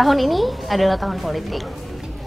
tahun ini adalah tahun politik.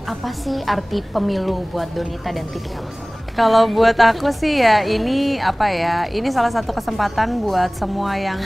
Apa sih arti pemilu buat Donita dan Titi Kamal? Kalau buat aku sih ya ini apa ya? Ini salah satu kesempatan buat semua yang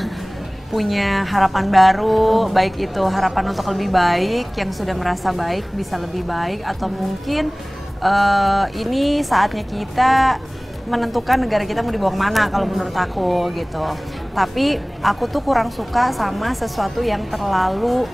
punya harapan baru, baik itu harapan untuk lebih baik, yang sudah merasa baik bisa lebih baik, atau mungkin uh, ini saatnya kita menentukan negara kita mau dibawa ke mana kalau menurut aku gitu. Tapi aku tuh kurang suka sama sesuatu yang terlalu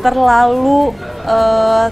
terlalu uh,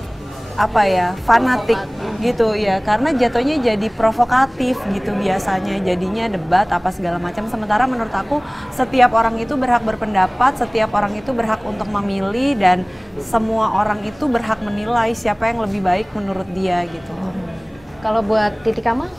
apa ya fanatik gitu ya. Karena jatuhnya jadi provokatif gitu biasanya. Jadinya debat apa segala macam. Sementara menurut aku setiap orang itu berhak berpendapat setiap orang itu berhak untuk memilih dan semua orang itu berhak menilai siapa yang lebih baik menurut dia gitu. Kalau buat Titi Kamal?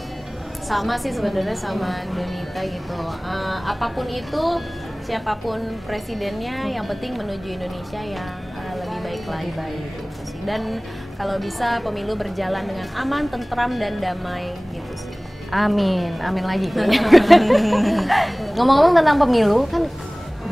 Sama sih sebenarnya sama Donita gitu. Uh, apa pun itu siapa pun presidennya yang penting menuju Indonesia yang uh, lebih baik lagi baik gitu sih dan kalau bisa pemilu berjalan dengan aman, tentram dan damai gitu sih. Amin, amin lagi. Ngomong-ngomong tentang pemilu kan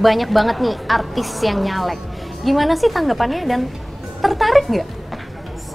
banyak banget nih artis yang nyalek. Gimana sih tanggapannya dan tertarik nggak?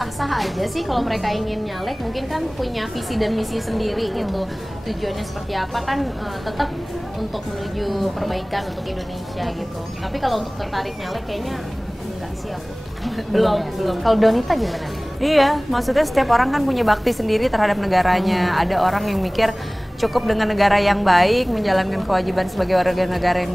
Sah-sah aja sih kalau mereka ingin nyalek. Mungkin kan punya visi dan misi sendiri gitu. Tujuannya seperti apa? Kan uh, tetap untuk menuju perbaikan untuk Indonesia gitu. Tapi kalau untuk tertarik nyalek kayaknya enggak sih aku. Belum belum. Kalau Donita gimana? Iya maksudnya setiap orang kan punya bakti sendiri terhadap negaranya. Hmm. ada orang yang mikir cukup dengan negara yang baik menjalankan kewajiban sebagai warga negara yang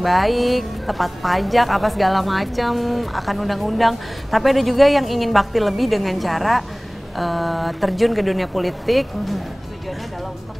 baik tepat pajak apa segala macam akan undang-undang tapi ada juga yang ingin bakti lebih dengan cara uh, terjun ke dunia politik hmm. tujuannya adalah untuk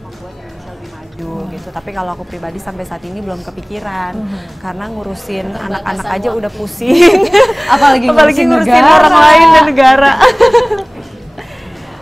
maju gitu. Tapi kalau aku pribadi sampai saat ini belum kepikiran hmm. karena ngurusin anak-anak aja udah pusing. Apalagi ngurusin, Apalagi ngurusin negara. orang lain dan negara.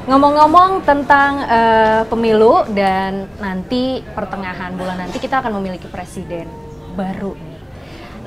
Ngomong-ngomong tentang uh, pemilu dan nanti pertengahan bulan nanti kita akan memiliki presiden baru nih.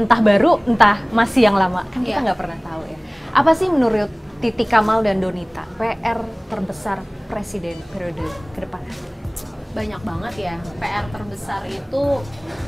Entah baru, entah masih yang lama. Kan kita iya. nggak yeah. pernah tahu ya. Apa sih menurut Titi Kamal dan Donita PR terbesar presiden periode ke depan? banyak banget ya PR terbesar itu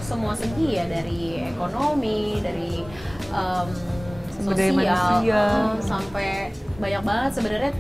semua segi ya dari ekonomi dari um, sosial manusia. Uh, sampai banyak banget sebenarnya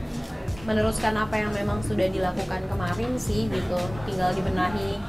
meneruskan apa yang memang sudah dilakukan kemarin sih gitu. Tinggal dibenahi.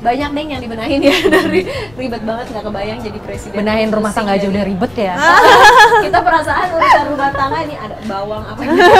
Banyak deh yang dibenahin ya. Dari ribet banget nggak kebayang jadi presiden. Benahin rumah tangga aja udah ribet ya. Kita perasaan urusan rumah tangga ini ada bawang apa gitu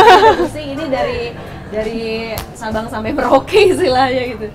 pusing ini dari dari Sabang sampai Merauke istilahnya gitu.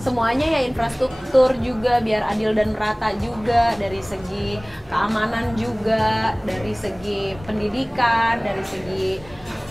Semuanya ya infrastruktur juga biar adil dan merata juga dari segi keamanan juga dari segi pendidikan dari segi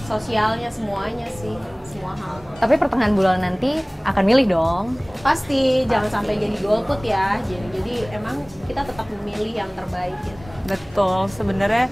sosialnya semuanya sih semua hal. Tapi pertengahan bulan nanti akan milih dong. Pasti jangan sampai jadi golput ya jadi jadi emang kita tetap memilih yang terbaik gitu. betul sebenarnya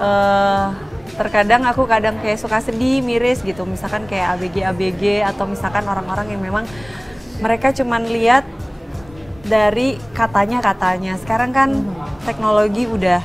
uh, terkadang aku kadang kayak suka sedih miris gitu. Misalkan kayak ABG ABG atau misalkan orang-orang yang memang mereka cuman lihat dari katanya katanya sekarang kan hmm. teknologi udah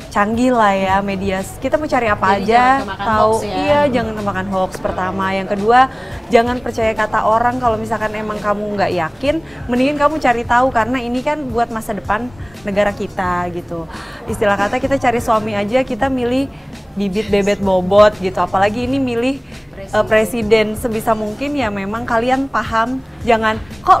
canggih lah ya media kita mau cari apa Jadi aja tahu. ya. iya jangan kemakan hoax pertama. Yang kedua jangan percaya kata orang kalau misalkan emang kamu nggak yakin mendingan kamu cari tahu karena ini kan buat masa depan negara kita gitu. Istilah kata kita cari suami aja kita milih bibit bebet bobot gitu. Apalagi ini milih presiden. Uh, presiden. Sebisa mungkin ya memang kalian paham jangan kok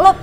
lo uh,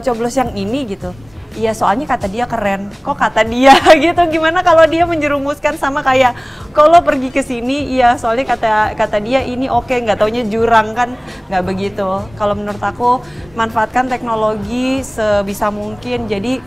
coblos yang ini? gitu Iya soalnya kata dia keren, kok kata dia gitu gimana kalau dia menjerumuskan sama kayak kalau pergi ke sini, iya soalnya kata kata dia ini oke okay, nggak taunya jurang kan nggak begitu. Kalau menurut aku manfaatkan teknologi sebisa mungkin jadi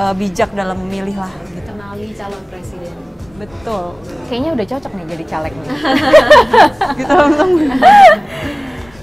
uh, bijak dalam memilih lah. Gitu. Kenali calon presiden. Betul. Kayaknya udah cocok nih jadi caleg nih. gitu langsung.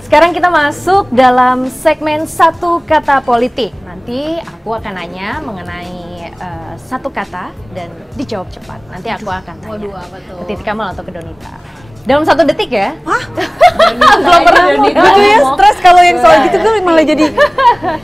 Sekarang kita masuk dalam segmen satu kata politik. Nanti aku akan nanya mengenai uh, satu kata dan dijawab cepat. Nanti aku akan tanya. Waduh, apa tuh? Ke Titi Kamal atau ke Donita. Dalam satu detik ya? Hah? Belum pernah Gue ya stres kalau yang soal gitu gue malah jadi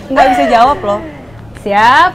nggak bisa jawab loh. Siap.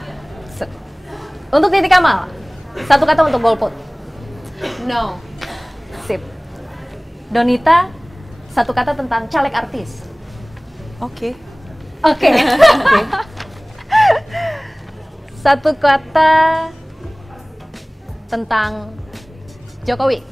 Untuk Titi Kamal, satu kata untuk golput. No. Sip. Donita, satu kata tentang caleg artis. Oke. Okay. Oke. Okay. okay. Satu kata tentang Jokowi.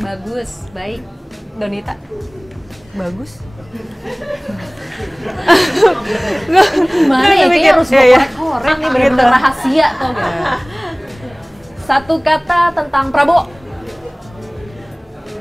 Bagus, baik. Donita. Bagus. Gimana Nggak ya? Kayaknya harus Iya, iya. korek nih Gitu. bener-bener rahasia tau gak? Satu kata tentang Prabowo.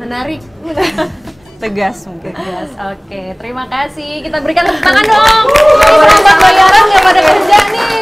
Menarik. Tegas mungkin. Yes, oke. Terima kasih. Kita berikan tepuk tangan dong. Ini bayaran nggak pada kerja nih.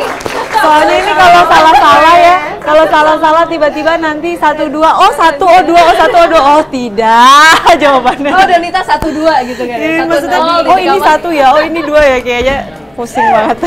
Soalnya ini kalau salah-salah ya, kalau salah-salah tiba-tiba nanti satu dua, oh satu, oh dua, oh satu, oh dua, oh tidak jawabannya. Oh, Donita satu dua gitu kan? ya? Satu maksudnya, oh titik ini satu ya, oh ini dua ya, kayaknya pusing banget.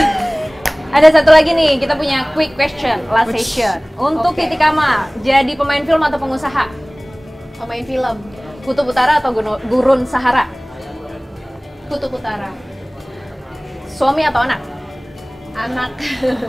Ada satu lagi nih, kita punya quick question, last session. Untuk Oke. Titik Kama, jadi pemain film atau pengusaha? Pemain film. Kutub Utara atau Gurun Sahara? Kutub Utara. Suami atau anak? Anak.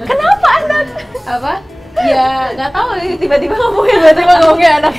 Kenapa anak? Apa? Ya nggak tahu tiba-tiba ngomongin Tiba-tiba ngomongnya anak.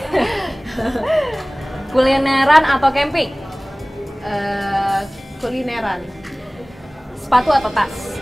Kulineran atau camping? Eh, kulineran. Sepatu atau tas?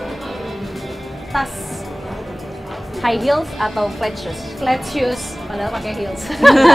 Tas. High heels atau flat shoes? Flat shoes. Padahal pakai heels.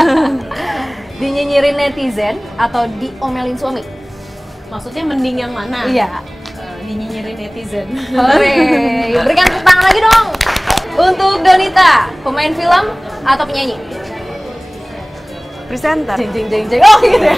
Dinyinyirin netizen atau diomelin suami? Maksudnya mending yang mana? Iya. Eh, dinyinyirin netizen. Hore, berikan tepuk tangan lagi dong. Untuk Donita, pemain film atau penyanyi? Presenter. Jeng jeng jeng jeng. Oh gitu ya.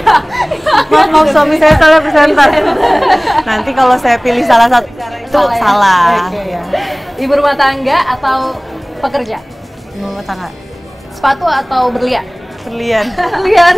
Maaf, maaf suami saya salah presenter. Nanti kalau saya pilih salah satu itu ya? salah. Oke. Ya. Ibu rumah tangga atau pekerja? Rumah tangga. Sepatu atau berlian? Berlian. Berlian.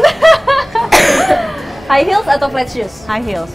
High heels atau flat shoes? High heels.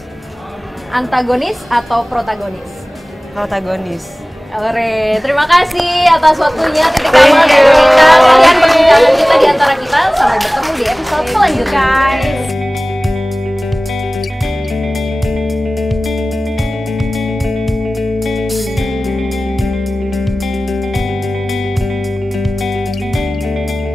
Antagonis atau protagonis? Protagonis. Ore, terima kasih atas waktunya titik awal dari you. kita. Kalian perbincangan kita di antara kita. Sampai bertemu di episode selanjutnya. guys.